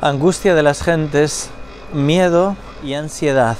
Angustia de las gentes, miedo y ansiedad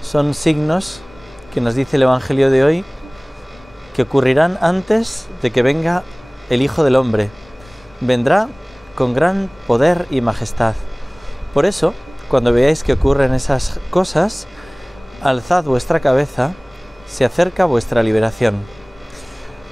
son signos que nos dice el Evangelio de hoy que ocurrirán antes de que venga el Hijo del Hombre. Vendrá con gran poder y majestad. Por eso, cuando veáis que ocurren esas cosas, alzad vuestra cabeza, se acerca vuestra liberación.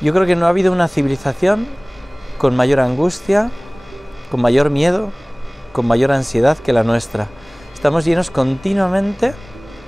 Yo creo que no ha habido una civilización con mayor angustia, con mayor miedo, con mayor ansiedad que la nuestra. Estamos llenos continuamente,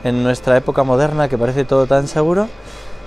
en nuestra época moderna que parece todo tan seguro,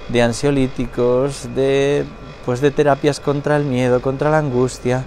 de ansiolíticos, de pues de terapias contra el miedo, contra la angustia.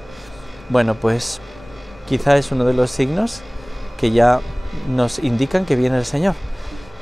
Bueno, pues quizá es uno de los signos que ya nos indican que viene el Señor.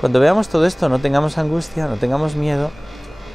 Cuando veamos todo esto, no tengamos angustia, no tengamos miedo,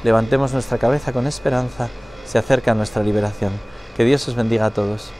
levantemos nuestra cabeza con esperanza, se acerca nuestra liberación. Que Dios os bendiga a todos.